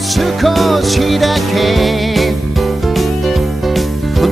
少しだけ。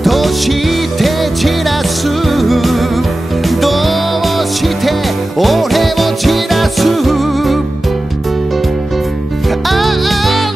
どうして散らす？どうして俺を散らす？あ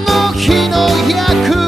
の日の役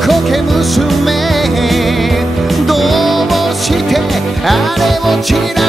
苔娘。どうしてあれを散ら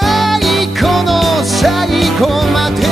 最後の最後まで。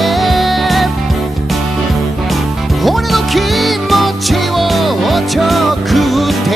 俺の気持ちをおちょくって。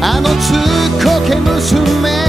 あのつっこけ娘